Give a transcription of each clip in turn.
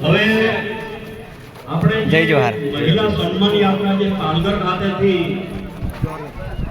હવે આપણે જય જોહાર. મહિલા સન્માન યાત્રા જે પાલઘર ખાતેથી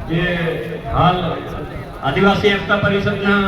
જે હાલ આદિવાસી એકતા પરિષદના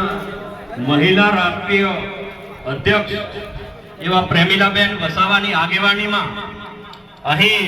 મહિલા રાષ્ટ્રીય અધ્યક્ષ એવા પ્રેમિલાબેન વસાવાની આગેવાનીમાં અહીં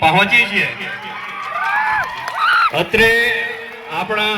પહોંચી છે અત્રે આપણા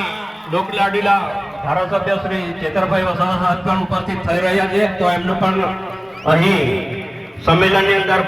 લોકલાડીલા ધારાસભ્ય શ્રી ચેતરભાઈ વસાવા સાહેબ પણ ઉપસ્થિત થઈ રહ્યા છે તો એમનું પણ અહીં સંમેલનની અંદર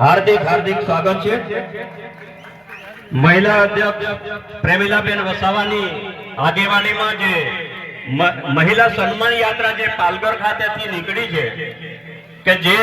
હાર્દિક હાર્દિક સ્વાગત છે. મહિલા અધ્યક્ષ પ્રેમિલાબેન વસાવાની આગેવાનીમાં જે મહિલા સન્માન યાત્રા જે પાલગર ખાતેથી નીકળી છે, કે જે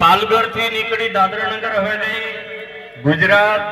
પાલઘરથી નીકળી દાદરાનગર હવેલી ગુજરાત,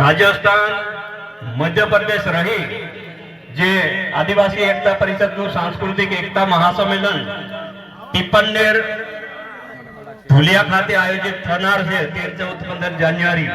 રાજસ્થાન, મધ્યપ્રદેશ રહી જે આદિવાસી એકતા પરિષદનું સાંસ્કૃતિક એકતા મહાસંમેલન ટીપન્નેર ધુલિયા ખાતે આયોજિત થનાર છે તેર ચૌદ પંદર જાન્યુઆરી.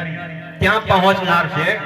ત્યાં પહોંચનાર છે.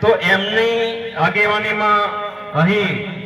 તો એમની આગેવાનીમાં અહીં